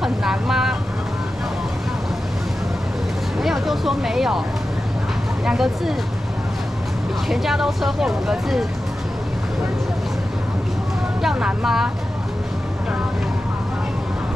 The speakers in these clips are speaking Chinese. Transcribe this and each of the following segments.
很难吗？没有就说没有，两个字，全家都车祸五个字，要难吗？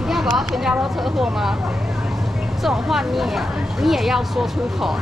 一定要搞到全家都车祸吗？这种话你也你也要说出口。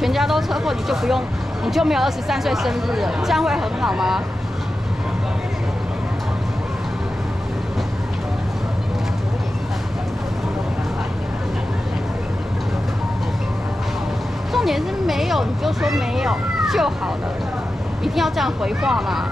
全家都车祸，你就不用，你就没有二十三岁生日了，这样会很好吗？重点是没有，你就说没有就好了，一定要这样回话吗？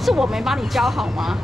是我没把你教好吗？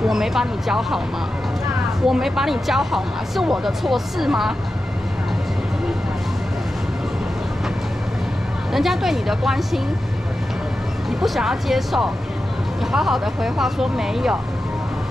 我没把你教好吗？我没把你教好吗？是我的错是吗？人家对你的关心，你不想要接受，你好好的回话说没有，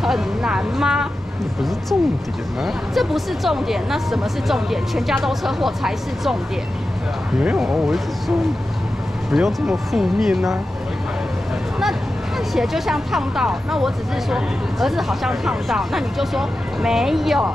很难吗？你不是重点啊？这不是重点，那什么是重点？全家都车祸才是重点。没有啊，我一直说不要这么负面啊。那看起来就像烫到，那我只是说儿子好像烫到，那你就说没有，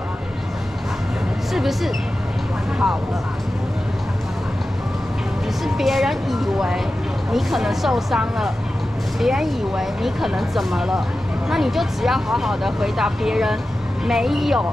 是不是？好了，只是别人以为你可能受伤了，别人以为你可能怎么了，那你就只要好好的回答别人没有，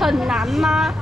很难吗？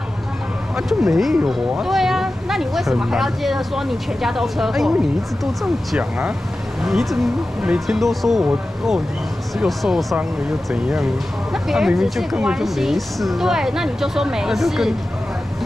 啊，就没有啊。对啊，那你为什么还要接着说你全家都车啊，因为？你一直都这样讲啊，你一直每天都说我哦，又受伤了又怎样？那别啊明明就根本就没，事啊对，那你就说没事。那就跟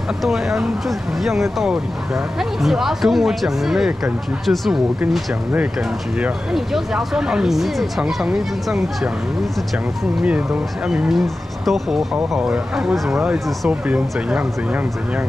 啊对啊，就是一样的道理啊。那你只要说跟我讲的那个感觉，就是我跟你讲的那个感觉啊。那你就只要说没啊，你一直，常常一直这样讲，一直讲负面的东西啊，明明都活好好的，啊，为什么要一直说别人怎样怎样怎样？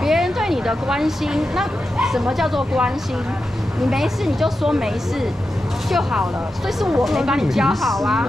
别人对你的关心，那什么叫做关心？你没事你就说没事就好了，所以是我没把你教好啊。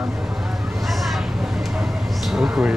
什么鬼？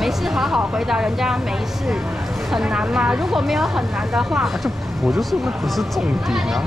没事，好好回答人家没事，很难吗？如果没有很难的话啊，，就我就说那不是重点啊。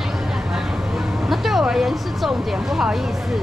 那对我而言是重点，不好意思，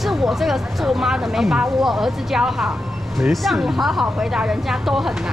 是我这个做妈的没把我儿子教好，没事，让你好好回答人家都很难。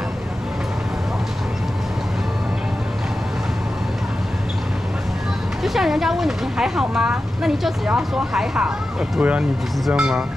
就像人家问你你还好吗？那你就只要说还好啊，对啊，你不是这样吗？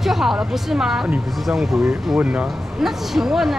就好了，不是吗啊，？你不是这样回问啊？那请问呢？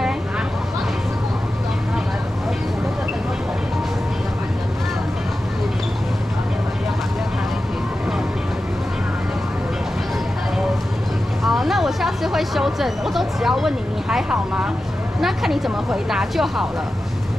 好，那我下次会修正，我都只要问你你还好吗？那看你怎么回答就好了。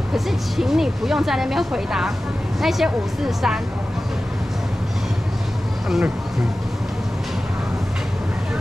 可是请你不用在那边回答那些五四三，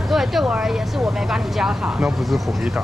对，对我而言是我没把你教好，那不是回答，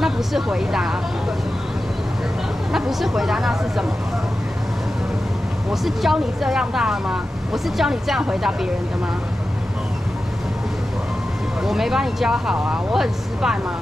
那不是回答，那不是回答，那是什么？我是教你这样大了吗？我是教你这样回答别人的吗？我没把你教好啊，我很失败吗？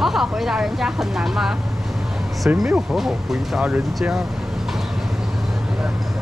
好好回答人家很难吗？谁没有好好回答人家？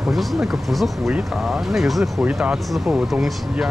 我就是那个不是回答，那个是回答之后的东西呀、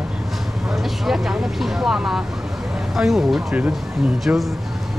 那需要讲那屁话吗？啊。因为我觉得你就是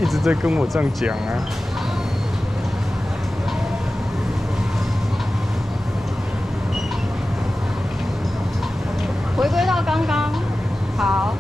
一直在跟我这样讲啊。回归到刚刚，好，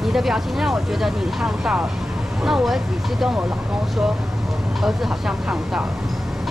你的表情让我觉得你烫到了。那我也只是跟我老公说，儿子好像烫到了。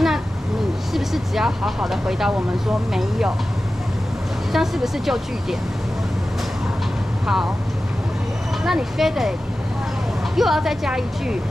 那你是不是只要好好的回答我们说没有？这样是不是就据点？好，那你非得又要再加一句，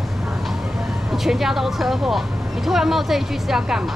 你全家都车祸，你突然冒这一句是要干嘛？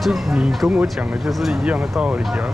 就你跟我讲的就是一样的道理啊。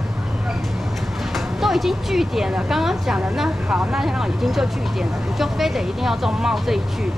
都已经据点了，刚刚讲的那好，那样已经就据点了，你就非得一定要这么冒这一句，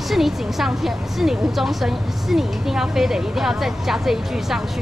是你锦上添，是你无中生，是你一定要非得一定要再加这一句上去，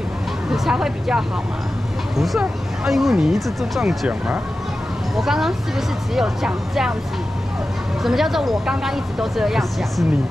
你才会比较好吗？不是啊，啊，因为你一直都这样讲啊。我刚刚是不是只有讲这样子？什么叫做我刚刚一直都这样讲？是你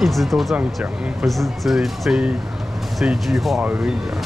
一直都这样讲，不是这这一这一句话而已啊。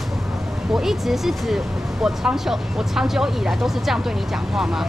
我一直是指我长久我长久以来都是这样对你讲话吗？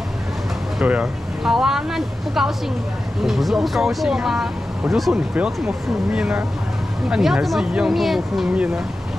对啊，好啊，那你不高兴，你不是有说不高兴过吗啊？，我就说你不要这么负面啊，那、你还是你不要这么一样这负面么负面啊。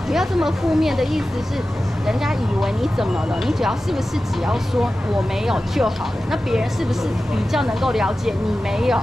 不要这么负面的意思是，人家以为你怎么了？你只要是不是只要说我没有就好了？那别人是不是比较能够了解你没有？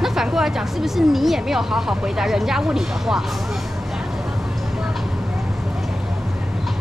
那反过来讲，是不是你也没有好好回答人家问你的话？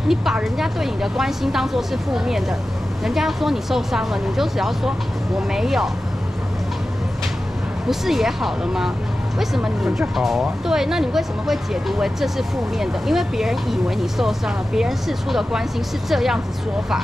你把人家对你的关心当做是负面的，人家说你受伤了，你就只要说我没有，不是也好了吗？为什么你那就好啊。对，那你为什么会解读为这是负面的？因为别人以为你受伤了，别人示出的关心是这样子说法。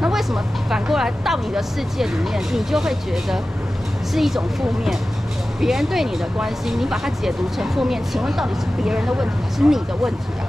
那为什么反过来到你的世界里面，你就会觉得是一种负面？别人对你的关心，你把它解读成负面，请问到底是别人的问题还是你的问题啊？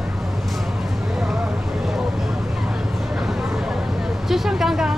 像刚刚，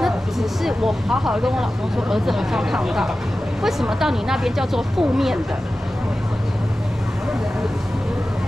那只是我好好的跟我老公说，儿子好像烫到，为什么到你那边叫做负面的？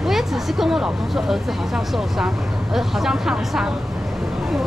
我也只是跟我老公说，儿子好像受伤，呃，好像烫伤。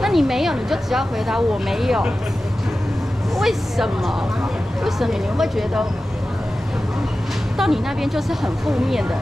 那你没有，你就只要回答我没有。为什么？为什么你会觉得到你那边就是很负面的？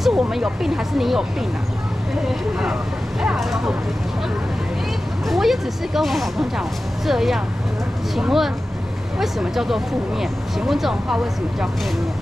是我们有病还是你有病啊？我也只是跟我老公讲这样，请问为什么叫做负面？请问这种话为什么叫负面？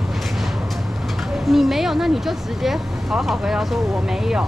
你没有，那你就直接好好回答说我没有。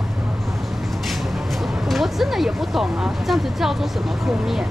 我真的也不懂啊，这样子叫做什么负面？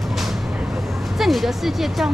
在你的世界，这样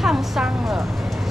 烫伤了、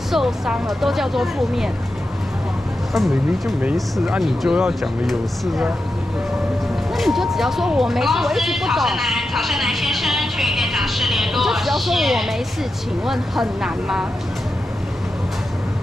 受伤了，都叫做负面。那、明明就没事啊，你就要讲的有事啊。那你就只要说我没事，我一直不懂。曹胜男先生去与店长室联络。你就只要说我没事，请问很难吗？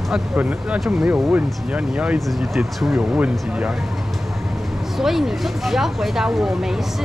啊，本来那就没有问题啊，你要一直点出有问题啊。所以你就只要回答我没事。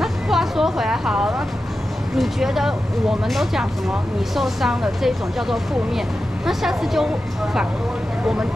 那话说回来好，那你觉得我们都讲什么？你受伤了这种叫做负面，那下次就反我们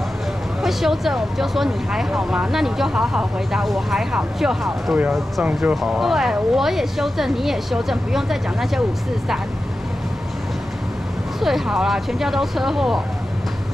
会修正，我们就说你还好吗？那你就好好回答我还好就好了。对啊，这样就好啊。对，我也修正，你也修正，不用再讲那些五四三。最好啦，全家都车祸。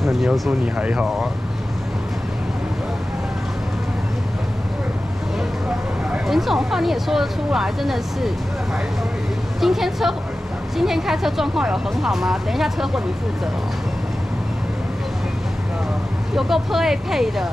那你要说你还好啊？连这种话你也说得出来，真的是。今天车，今天开车状况有很好吗？等一下车祸你负责哦。有够配配的，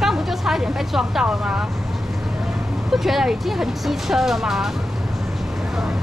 刚不就差一点被撞到了吗？不觉得已经很机车了吗？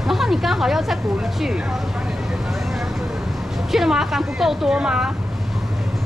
然后你刚好要再补一句，觉得麻烦不够多吗？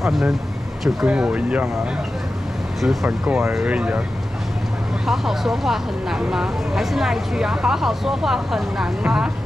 啊，那就跟我一样啊，只是反过来而已啊。好好说话很难吗？还是那一句啊，好好说话很难吗？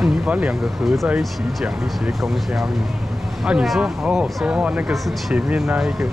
你把两个合在一起讲，一些公虾米。啊，你说好好说话，那个是前面那一个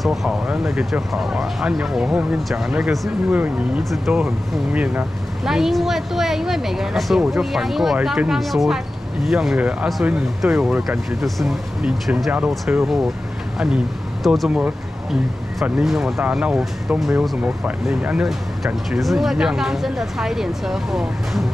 说好，那那个就好啊。啊，你我后面讲的那个是因为你一直都很负面啊。那因为对，因为每个人的啊，所以我就反过来跟你说一样的啊，所以你对我的感觉就是你全家都车祸啊，你都这么你反应那么大，那我都没有什么反应啊，那感觉是因为一样的刚刚真的差一点车祸，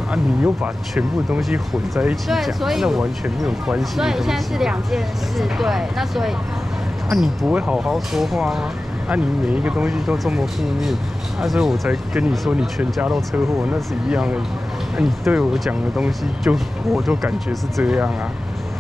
啊，你又把全部东西混在一起讲那完全没有关系所以现在是两件事，对。那所以啊，你不会好好说话吗？啊，你每一个东西都这么负面，啊，所以我才跟你说你全家都车祸，那是一样的。那、你对我讲的东西就我都感觉是这样啊，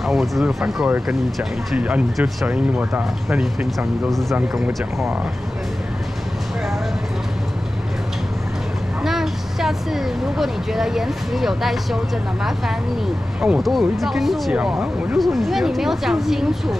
啊，我只是反过来跟你讲一句啊，你就声音那么大，那你平常你都是这样跟我讲话、啊，那下次如果你觉得言辞有待修正的，麻烦你，啊，我都有一直跟你讲啊，我我就说你因为你没有讲清楚，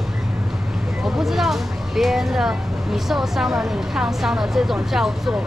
我不知道别人的你受伤了、你烫伤了这种叫做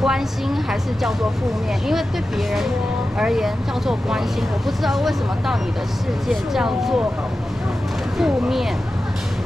关心还是叫做负面，因为对别人而言叫做关心，我不知道为什么到你的世界叫做负面。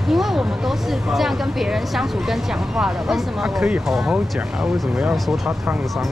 因为我们都是这样跟别人相处跟讲话的，为什么我？他可以好好讲啊，为什么要说他烫伤？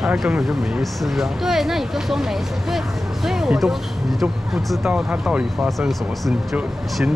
他根本就没事啊。对，那你就说没事，对，所以我你都你都不知道他到底发生什么事，你就先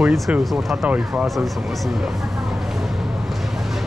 推测说他到底发生什么事了。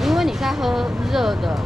因为你在喝热的，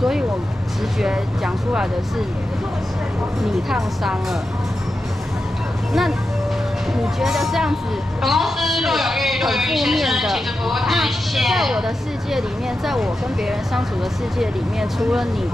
所以我直觉讲出来的是你烫伤了。那你觉得这样子很负面的，那，在我的世界里面，在我跟别人相处的世界里面，除了你，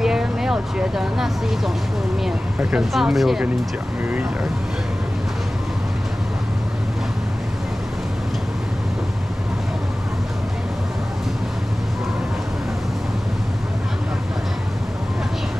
别人没有觉得那是一种负面。他可能只是没有跟你讲而已啊。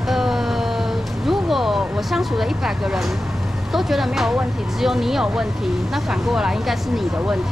呃，如果我相处了一百个人都觉得没有问题，只有你有问题，那反过来应该是你的问题。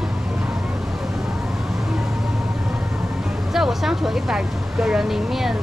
在我相处了一百个人里面，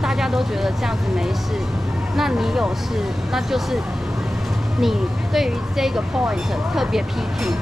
大家都觉得这样子没事，那你有事，那就是你对于这个 point 特别批评。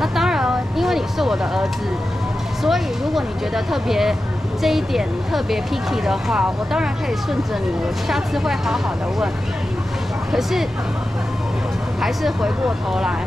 那当然，因为你是我的儿子，所以如果你觉得特别这一点特别 picky 的话，我当然可以顺着你，我下次会好好的问。可是还是回过头来，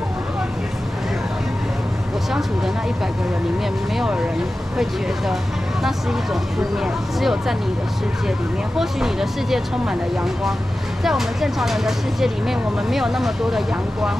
我相处的那一百个人里面，没有人会觉得那是一种负面，只有在你的世界里面，或许你的世界充满了阳光，在我们正常人的世界里面，我们没有那么多的阳光，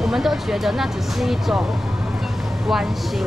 我们都觉得那只是一种关心。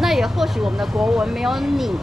那也或许我们的国文没有你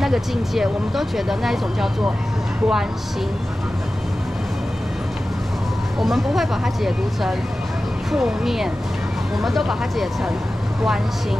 那个境界，我们都觉得那一种叫做关心。我们不会把它解读成负面，我们都把它解成关心。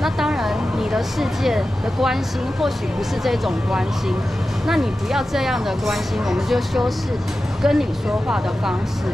那当然，你的世界的关心或许不是这种关心，那你不要这样的关心，我们就修饰跟你说话的方式。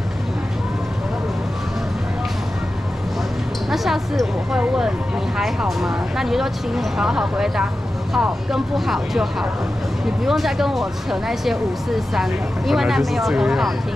那下次我会问你还好吗？那你就说，请你好好回答，好跟不好就好了，你不用再跟我扯那些五四三了，因为那没有很好听。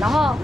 然后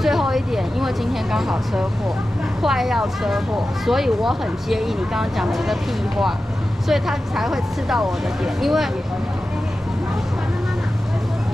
最后一点，因为今天刚好车祸，快要车祸，所以我很介意你刚刚讲的一个屁话，所以他才会刺到我的点，因为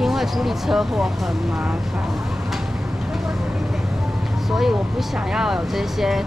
因为处理车祸很麻烦。所以我不想要有这些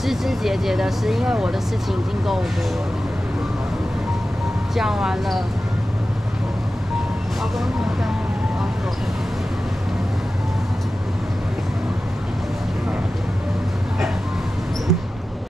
枝枝节节的是因为我的事情已经够多了。讲完了。老公